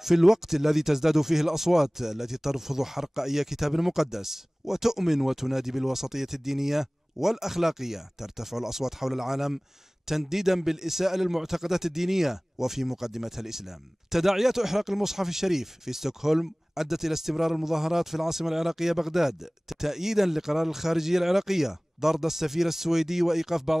في الوقت الذي تزداد فيه الأصوات التي ترفض حرق أي كتاب مقدس وتؤمن وتنادي بالوسطية الدينية والأخلاقية ترتفع الأصوات حول العالم تنديدا بالإساءة للمعتقدات الدينية وفي مقدمتها الإسلام. تداعيات إحراق المصحف الشريف في ستوكهولم أدت إلى استمرار المظاهرات في العاصمة العراقية بغداد تأييدا لقرار الخارجية العراقية طرد السفير السويدي وإيقاف بعض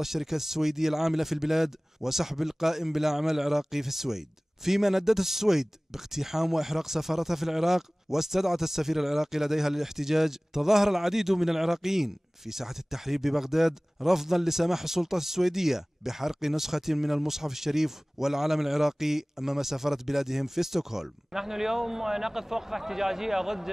الشركات السويدية العاملة في البلاد وسحب القائم بالأعمال العراقي في السويد. فيما ندت السويد باقتحام وإحراق سفارتها في العراق واستدعت السفير العراقي لديها للاحتجاج تظاهر العديد من العراقيين في ساحة التحرير ببغداد رفضا لسماح السلطات السويدية بحرق نسخة من المصحف الشريف والعلم العراقي أمام سفارة بلادهم في ستوكهولم. نحن اليوم نقف وقفة احتجاجية ضد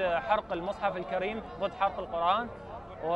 حرق المصحف الكريم ضد حرق القرآن و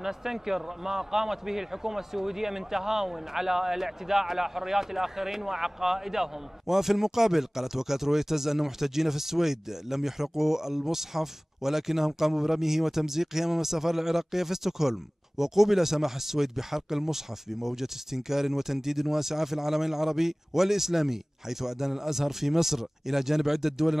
نستنكر ما قامت به الحكومة السعودية من تهاون على الاعتداء على حريات الآخرين وعقائدهم. وفي المقابل قالت وكالة رويترز أن محتجين في السويد لم يحرقوا المصحف ولكنهم قاموا برميه وتمزيقه أمام السفارة العراقية في ستوكهولم. وقوبل سماح السويد بحرق المصحف بموجة استنكار وتنديد واسعة في العالمين العربي والإسلامي حيث أدان الأزهر في مصر إلى جانب عدة دول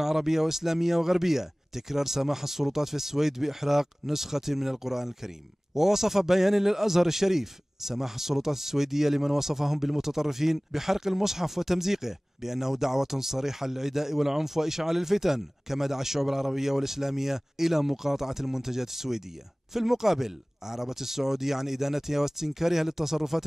عربية وإسلامية وغربية. تكرار سماح السلطات في السويد بإحراق نسخة من القرآن الكريم. ووصف بيان للأزهر الشريف سماح السلطات السويدية لمن وصفهم بالمتطرفين بحرق المصحف وتمزيقه بأنه دعوة صريحة للعداء والعنف وإشعال الفتن كما دعا الشعوب العربية والإسلامية إلى مقاطعة المنتجات السويدية. في المقابل أعربت السعودية عن إدانتها واستنكارها للتصرفات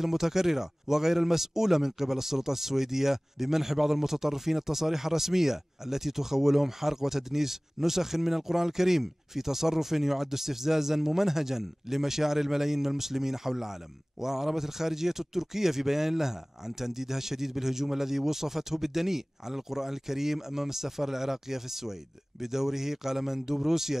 المتكررة وغير المسؤولة من قبل السلطات السويدية بمنح بعض المتطرفين التصاريح الرسمية التي تخولهم حرق وتدنيس نسخ من القرآن الكريم في تصرف يعد استفزازا ممنهجا لمشاعر الملايين من المسلمين حول العالم. وأعربت الخارجية التركية في بيان لها عن تنديدها الشديد بالهجوم الذي وصفته بالدنيء على القرآن الكريم أمام السفارة العراقية في السويد. بدوره قال مندوب روسيا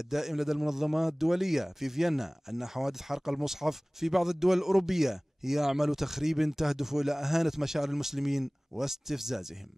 الدائم لدى المنظمات الدولية في فيينا أن حوادث حرق المصحف في بعض الدول الأوروبية هي أعمال تخريب تهدف إلى أهانة مشاعر المسلمين واستفزازهم.